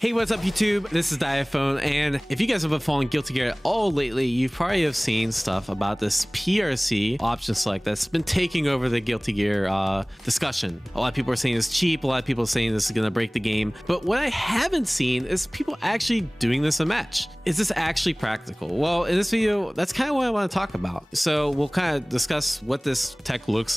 Hey, what's up YouTube? This is Diaphone, and if you guys have been following Guilty Gear at all lately, you probably have seen stuff about this PRC option select that's been taking over the Guilty Gear uh, discussion. A lot of people are saying it's cheap, a lot of people are saying this is gonna break the game, but what I haven't seen is people actually doing this a match. Is this actually practical? Well, in this video, that's kind of what I want to talk about. So we'll kind of discuss what this tech looks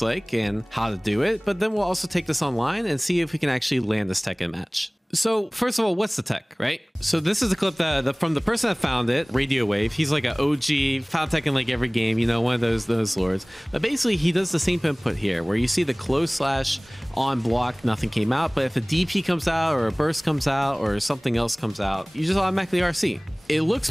like and how to do it, but then we'll also take this online and see if we can actually land this tech in a match. So first of all, what's the tech, right? So this is a clip that the, from the person that found it, Radio Wave. He's like an OG, found tech in like every game, you know, one of those those lords. But basically, he does the same input here, where you see the close slash on block, nothing came out. But if a DP comes out, or a burst comes out, or something else comes out, you just automatically RC. It looks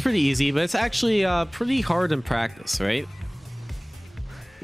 pretty easy, but it's actually uh, pretty hard in practice, right?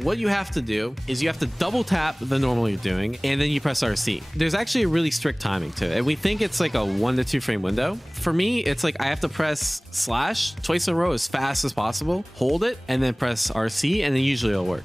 What you have to do is you have to double tap the normal you're doing and then you press RC. There's actually a really strict timing to it. And we think it's like a one to two frame window. For me, it's like I have to press slash twice in a row as fast as possible, hold it, and then press RC, and then usually it'll work.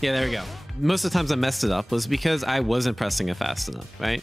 Yeah, there we go. Most of the times I messed it up was because I wasn't pressing it fast enough, right?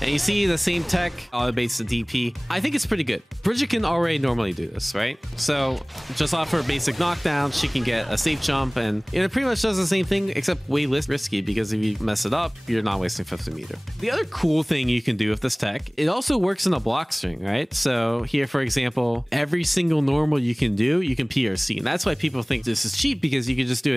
And you see the same tech, auto base the DP. I think it's pretty good. Bridget can already normally do this, right? So just off her basic knockdown, she can get a safe jump and it pretty much does the same thing except way less risky because if you mess it up, you're not wasting 50 meter. The other cool thing you can do with this tech, it also works in a block string, right? So here, for example, every single normal you can do, you can PRC. And that's why people think this is cheap because you can just do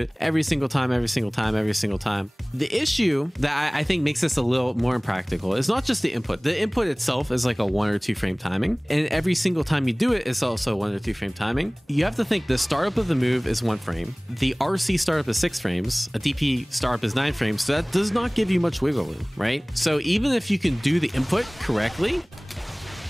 it every single time, every single time, every single time. The issue that I, I think makes this a little more impractical is not just the input. The input itself is like a one or two frame timing. And every single time you do it, it's also one or two frame timing. You have to think the startup of the move is one frame. The RC startup is six frames. A DP startup is nine frames. So that does not give you much wiggle room, right? So even if you can do the input correctly,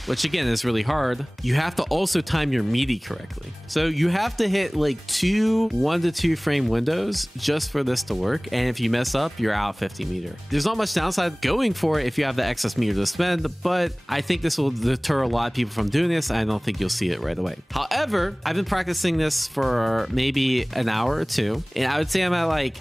which again is really hard, you have to also time your meaty correctly. So you have to hit like two one to two frame windows just for this to work. And if you mess up, you're out 50 meter. There's not much downside going for it if you have the excess meter to spend, but I think this will deter a lot of people from doing this. I don't think you'll see it right away. However, I've been practicing this for maybe an hour or two, and I would say I'm at like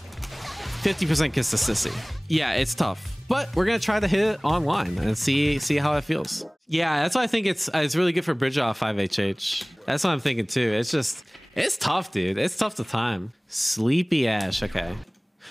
50% consistency. Yeah, it's tough but we're gonna try to hit it online and see see how it feels. Yeah, that's why I think it's it's really good for Bridget off 5HH. That's what I'm thinking too. It's just it's tough, dude. It's tough to time. Sleepy Ash. Okay.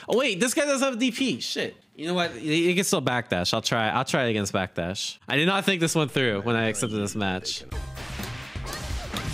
Oh wait, this guy doesn't have DP. Shit. You know what? You can still backdash. I'll try. I'll try it against backdash. I did not think this went through when I accepted this match.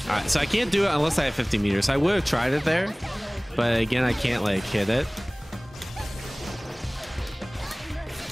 All right, so I can't do it unless I have 50 meters. I would have tried it there, but again, I can't like hit it.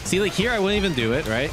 See, like here, I wouldn't even do it, right?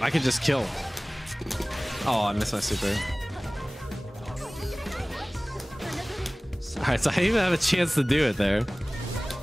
I could just kill. Oh, I missed my super. Alright, so I didn't even have a chance to do it there.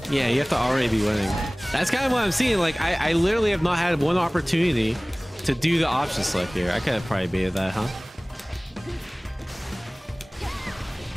Yeah, you have to already be winning. That's kind of what I'm seeing. Like, I, I literally have not had one opportunity to do the option select here. I could have probably baited that, huh?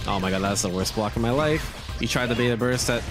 Oh my god, that's the worst block of my life. You tried the beta burst at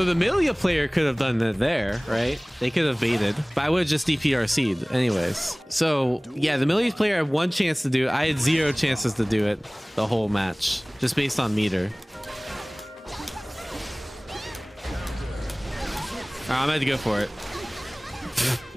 So the Millia player could have done it there, right? They could have baited, but I would have just DPRC'd anyways. So yeah, the Millia player had one chance to do it. I had zero chances to do it the whole match, just based on meter. Right, I'm gonna to go for it.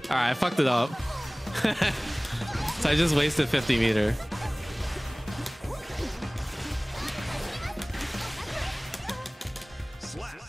All right, I fucked it up. so I just wasted 50 meter.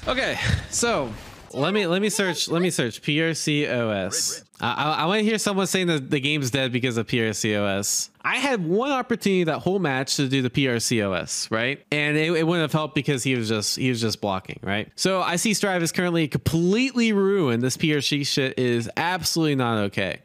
Okay, so let me let me search let me search PRCOS. I, I, I want to hear someone saying that the game's dead because of PRCOS. I had one opportunity that whole match to do the PRCOS, right? And it, it, wouldn't have helped because he was just he was just blocking, right? So I see Strive is currently completely ruined. This PRC shit is absolutely not okay.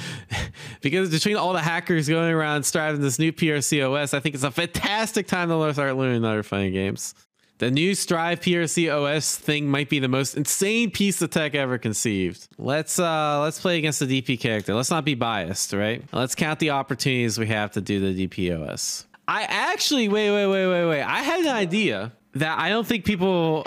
because between all the hackers going around striving this new PRCOS, I think it's a fantastic time to start learning other funny games. The new Strive PRC OS thing might be the most insane piece of tech ever conceived. Let's uh let's play against the DP character. Let's not be biased, right? Let's count the opportunities we have to do the DPOS. I actually wait, wait, wait, wait, wait. I had an idea that I don't think people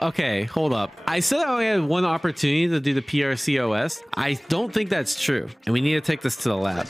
okay, hold up. I said I only had one opportunity to do the PRC OS. I don't think that's true. And we need to take this to the lab.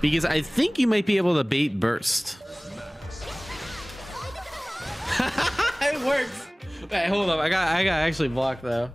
Because I think you might be able to bait burst. works. Wait, hold up. I got I got actually blocked though.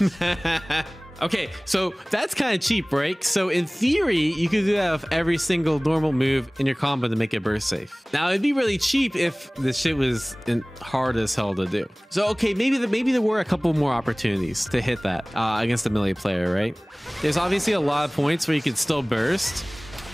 okay, so that's kind of cheap, right? So in theory, you could do that with every single normal move in your combo to make it burst safe. Now it'd be really cheap if this shit was hard as hell to do. So okay, maybe the, maybe there were a couple more opportunities to hit that uh, against a Millia player, right? There's obviously a lot of points where you could still burst,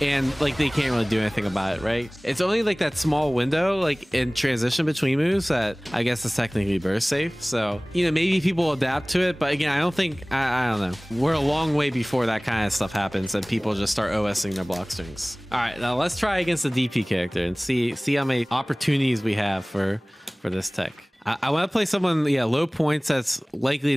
and like they can't really do anything about it, right? It's only like that small window, like in transition between moves, that I guess is technically burst safe. So you know maybe people adapt to it, but again, I don't think I, I don't know. We're a long way before that kind of stuff happens, and people just start OSing their block strings. All right, now let's try against the DP character and see see how many opportunities we have for for this tech. I, I want to play someone, yeah, low points that's likely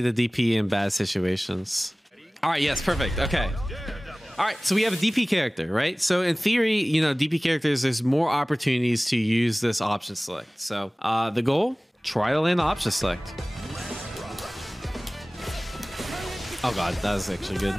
the DP in bad situations. All right, yes, perfect. Okay. All right, so we have a DP character, right? So in theory, you know, DP characters, there's more opportunities to use this option select. So uh, the goal, try to land the option select. Oh god, that was actually good.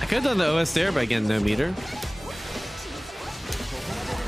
I could have done the OS there, but again, no meter.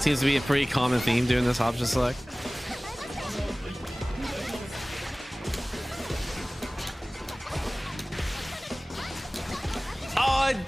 Seems to be a pretty common theme doing this option select.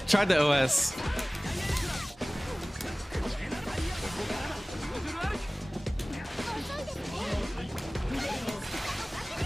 Tried the OS.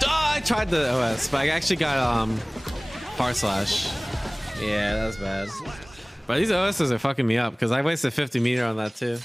I tried the OS, but I actually got um Far Slash. Yeah, that was bad. But these OSs are fucking me up because I wasted 50 meter on that too.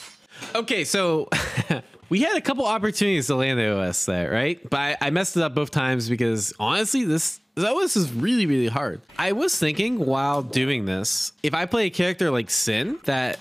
Okay, so we had a couple opportunities to land the OS there, right? But I, I messed it up both times because honestly, this that was is really, really hard. I was thinking while doing this, if I play a character like Sin that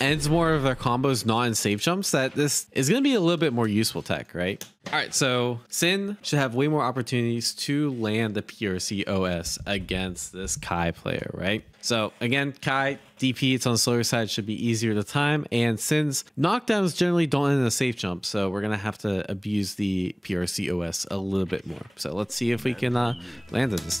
ends more of their combos not in safe jumps, that this is going to be a little bit more useful tech, right? All right, so Sin should have way more opportunities to land the PRC OS against this Ky player, right? So again, Ky DP, it's on the slower side, should be easier to time. And Sin's knockdowns generally don't end in a safe jump, so we're gonna have to abuse the PRC OS a little bit more. So let's see if we can uh, land it this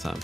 time.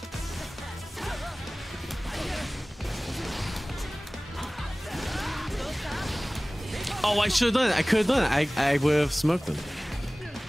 Oh, I should have done it. I could have done it. I, I would have smoked them.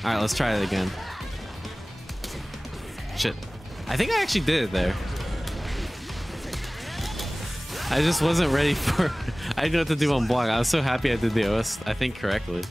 All right, let's try it again. Shit. I think I actually did it there. I just wasn't ready for... I didn't know what to do on block. I was so happy I did the OS, I think, correctly.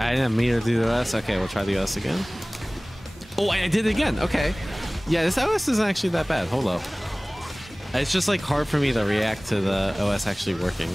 I didn't mean to do the OS. Okay, we'll try the OS again. Oh, I did it again. Okay. Yeah, this OS isn't actually that bad. Hold up. It's just like hard for me to react to the OS actually working.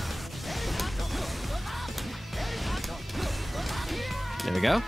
There we go.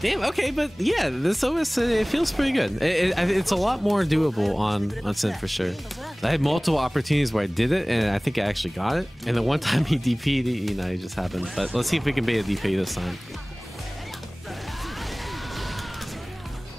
Damn. Okay, but yeah, this OS uh, it feels pretty good. It, it, it's a lot more doable on on Sin for sure. I had multiple opportunities where I did it, and I think I actually got it. And the one time he DP'd, you know, it just happened. But let's see if we can bait a DP this time.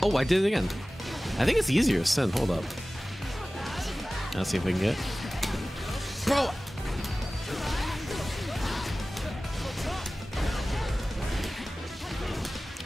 Oh, I did it again. I think it's easier Sin. Hold up. Let's see if we can get. Bro!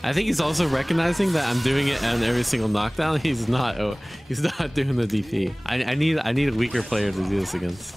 I think he's also recognizing that I'm doing it on every single knockdown. He's not. Oh, he's not doing the DP. I, I need. I need a weaker player to do this against.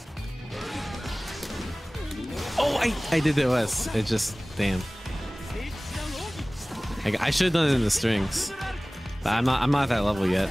Oh, I I did the OS. It just damn. I, I should have done it in the strings. But I'm not. I'm not at that level yet.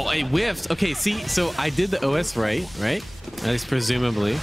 Oh, I whiffed. Okay, see, so I did the OS right, right? At least presumably.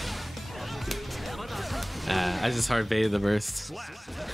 Uh, I just hard baited the burst.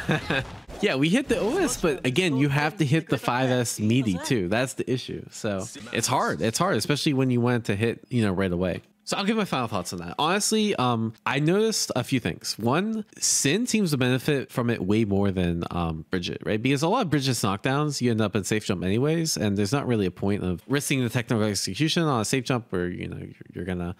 yeah, we hit the OS, but again, you have to hit the 5S meaty too. That's the issue. So it's hard. It's hard, especially when you want to hit, you know, right away. So I'll give my final thoughts on that. Honestly, um, I noticed a few things. One, Sin seems to benefit from it way more than um, Bridget, right? Because a lot of Bridget's knockdowns, you end up in safe jump anyways, and there's not really a point of risking the technical execution on a safe jump where you know you're, you're gonna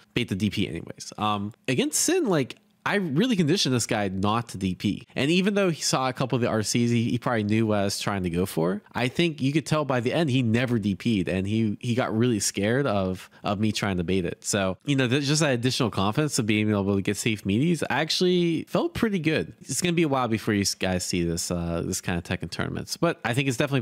bait the DP anyways. Um, against Sin, like I really conditioned this guy not to DP. And even though he saw a couple of the RCs, he, he, probably knew what I was trying to go for. I think you could tell by the end he never DP'd and he he got really scared of of me trying to bait it. So, you know, just that additional confidence of being able to get safe meaties actually felt pretty good. It's gonna be a while before you guys see this uh this kind of tech in tournaments. But I think it's definitely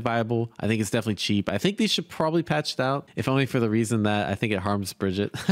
viable. I think it's definitely cheap. I think they should probably patch it out, if only for the reason that I think it harms Bridget.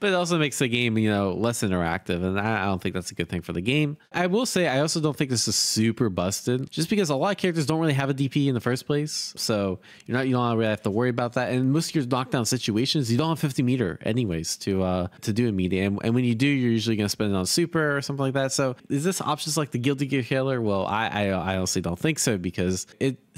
but it also makes the game, you know, less interactive. And I, I don't think that's a good thing for the game. I will say, I also don't think this is super busted just because a lot of characters don't really have a DP in the first place. So you're not, you don't really have to worry about that. And most of your knockdown situations, you don't have 50 meter anyways to, uh, to do immediate. And, and when you do, you're usually going to spend it on super or something like that. So is this options like the Guilty Gear killer? Well, I, I, I honestly don't think so because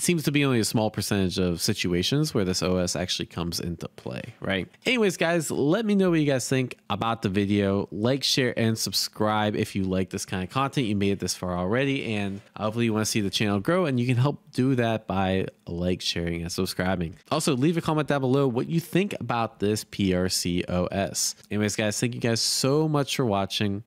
it seems to be only a small percentage of situations where this OS actually comes into play, right? Anyways, guys, let me know what you guys think about the video. Like, share, and subscribe if you like this kind of content. You made it this far already, and hopefully you want to see the channel grow, and you can help do that by like, sharing, and subscribing. Also, leave a comment down below what you think about this PRC OS. Anyways, guys, thank you guys so much for watching,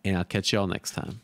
and I'll catch you all next time.